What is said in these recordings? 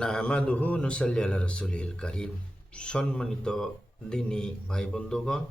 নাহমাদুহু নুসাল্লি আল্লাহ রসুলিল করিম। সম্মানিত দিনী ভাই বন্ধুগণ,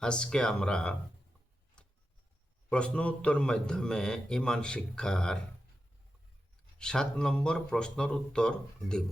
আজকে আমরা প্রশ্ন উত্তর মাধ্যমে ইমান শিক্ষার সাত নম্বর প্রশ্নের উত্তর দেব।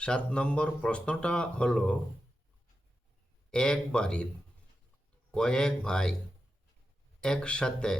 সাত নম্বর প্রশ্নটা হল, এক বাড়ির কয়েক ভাই একসাথে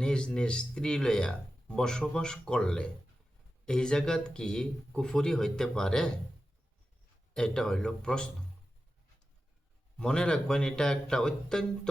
নিজ নিজ স্ত্রী লইয়া বসবাস করলে এই জায়গাত কি কুফুরি হইতে পারে? এটা হইল প্রশ্ন। মনে রাখবেন, এটা একটা অত্যন্ত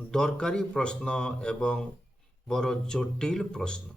দরকারি প্রশ্ন এবং বড় জটিল প্রশ্ন।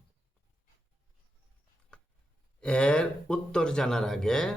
এর উত্তর জানার আগে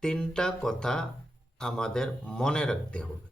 তিনটা কথা আমাদের মনে রাখতে হবে।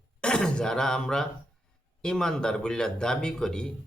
যারা আমরা ইমানদার বলে দাবি করি,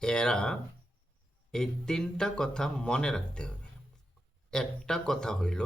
এরা এই তিনটা কথা মনে রাখতে হবে। একটা কথা হইল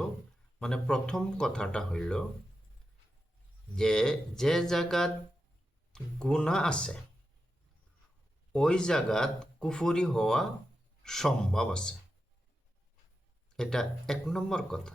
মানে প্রথম কথাটা হইল যে যে জায়গাত গুণা আছে, ওই জায়গাত কুফুরি হওয়া সম্ভব আছে। এটা এক নম্বর কথা।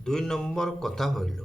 দুই নম্বর কথা হইল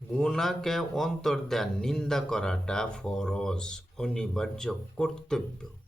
গুণাকে অন্তর নিন্দা করাটা ফরজ, অনিবার্য কর্তব্য।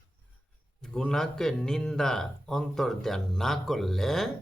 গুণাকে নিন্দা অন্তর দেয়া না করলে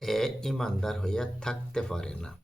এ ইমানদার হইয়া থাকতে পারে না।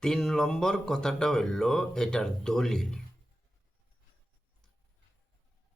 তিন নম্বর কথাটা হইল, এটার দলিল।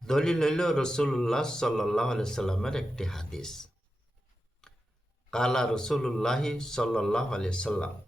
দলিল হইল রসুল্লাহ সাল্লাহ সাল্লামের একটি হাদিস। কালা রসুল্লাহ সাল্লাহ সাল্লাম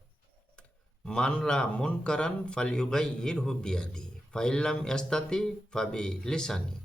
মানরা মুন কারান ফালিউগাই ইর হু বিয়াদি। ফাইল্লাম এস্তাতি ফাবি লিসানি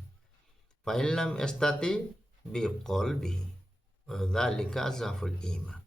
ফাইল্লাম এস্তাতি বি কল বিহি ওদালিকা জাফুল ইমান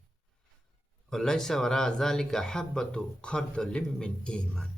ওলাইসা ওরা জালিকা হাব্বাতু খর্দ লিমিন ইমান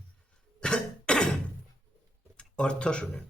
অর্থ শুনেন।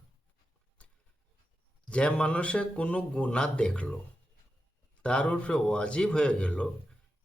যে মানুষে কোনো গুণা দেখল, তার উপরে ওয়াজিব হয়ে গেল,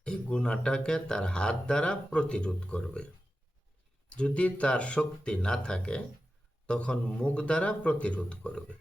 এই গুণাটাকে তার হাত দ্বারা প্রতিরোধ করবে। যদি তার শক্তি না থাকে, তখন মুখ দ্বারা প্রতিরোধ করবে।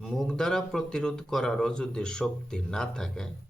মুখ দ্বারা প্রতিরোধ করারও যদি শক্তি না থাকে,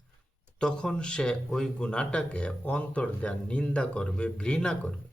তখন সে ওই গুণাটাকে অন্তর দেয়া নিন্দা করবে, ঘৃণা করবে।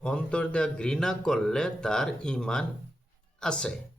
অন্তর দেয়া ঘৃণা করলে তার ইমান আছে।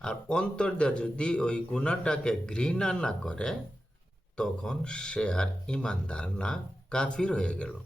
আর অন্তর দেয়া যদি ওই গুণাটাকে ঘৃণা না করে, তখন সে আর ইমানদার না, কাফির হয়ে গেল।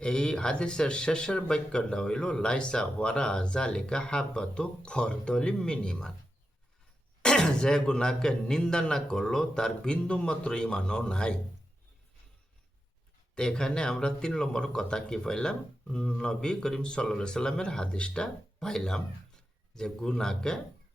এই হাদিসের শেষের বাক্যটা হইল, লাইসা ওয়ারা জালিকা হাব্বাতু খরদলি মিনিমান। যে গুণাকে নিন্দা না করল তার বিন্দু মাত্র ইমানও নাই। এখানে আমরা তিন নম্বর কথা কি পাইলাম? নবী করিম সাল্লা সাল্লামের হাদিসটা পাইলাম যে গুণাকে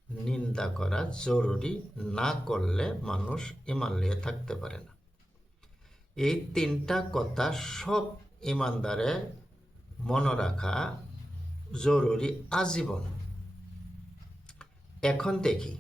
নিন্দা করা জরুরি না করলে মানুষ ইমান লিয়ে থাকতে পারে না। এই তিনটা কথা সব ইমানদারে মনে রাখা জরুরি আজীবন। এখন দেখি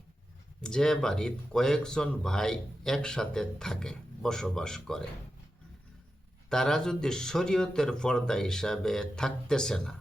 যে বাড়ির কয়েকজন ভাই একসাথে থাকে, বসবাস করে। তারা যদি শরীয়তের পর্দা হিসাবে থাকতেছে না,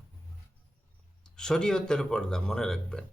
শরীয়তের পর্দা মনে রাখবেন।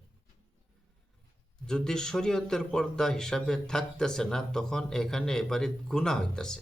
যদি শরীয়তের পর্দা হিসাবে থাকতেছে না, তখন এখানে এবারে গুণা হইতেছে।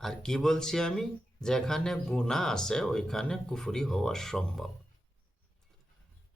আর কি বলছি আমি? যেখানে গুণা আছে, ওইখানে কুফুরি হওয়া সম্ভব।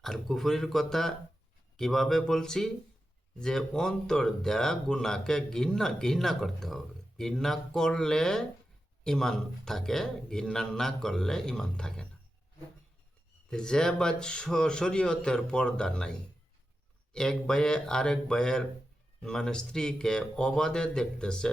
আর কুফুরির কথা কীভাবে বলছি? যে অন্তর দেয়া গুণাকে ঘৃণা ঘৃণা করতে হবে। ঘৃণা করলে ইমান থাকে, ঘৃণা না করলে ইমান থাকে না। যে বা শরীয়তের পর্দা নাই। এক ভাইয়ে আরেক ভাইয়ের মানে স্ত্রীকে অবাধে দেখতেছে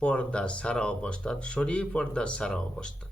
পর্দা সারা অবস্থা, শরীর পর্দা সারা অবস্থা।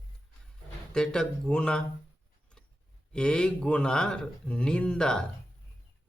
তো এটা গুণা। এই গুণার নিন্দা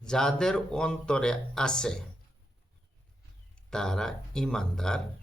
যাদের অন্তরে আছে, তারা ইমানদার।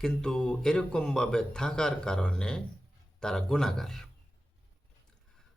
কিন্তু এরকমভাবে থাকার কারণে তারা গুণাগার।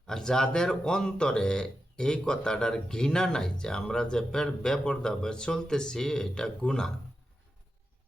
আর যাদের অন্তরে এই কথাটার ঘৃণা নাই যে আমরা যে বেপর্দা চলতেছি, এটা গুণা।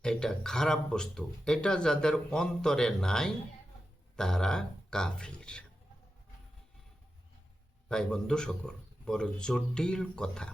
এটা খারাপ বস্তু। এটা যাদের অন্তরে নাই, তারা কাফির। তাই বন্ধু, সকল, বড় জটিল কথা।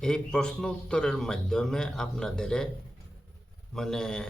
এই প্রশ্ন উত্তরের মাধ্যমে আপনাদের মানে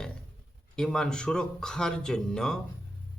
ইমান সুরক্ষার জন্য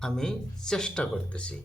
আমি চেষ্টা করতেছি।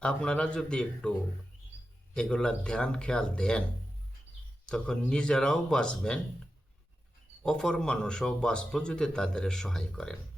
আপনারা যদি একটু এগুলা ধ্যান, খেয়াল দেন, তখন নিজেরাও বাঁচবেন। অপর মানুষও যদি তাদের সহায় করেন।